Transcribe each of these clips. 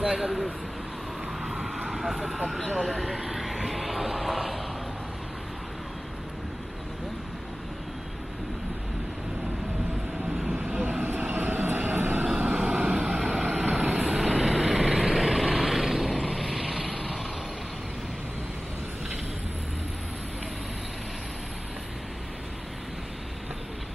Saya.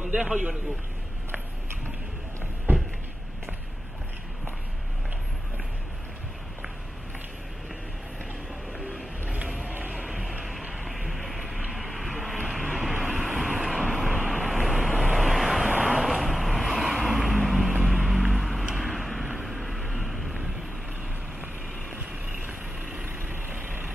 From there, how you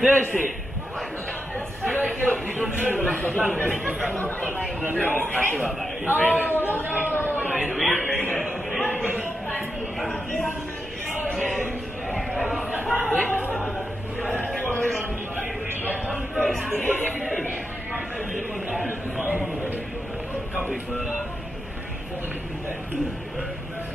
There I see.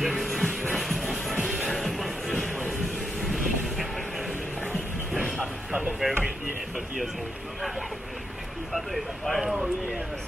そ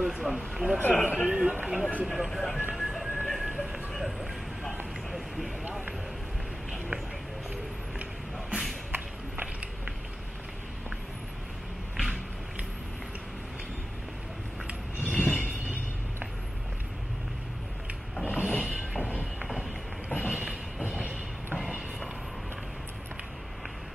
うですね。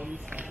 House. You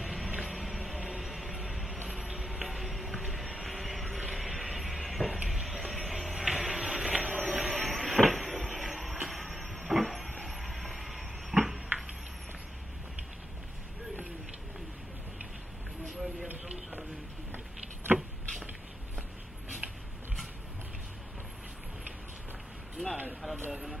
जाएगा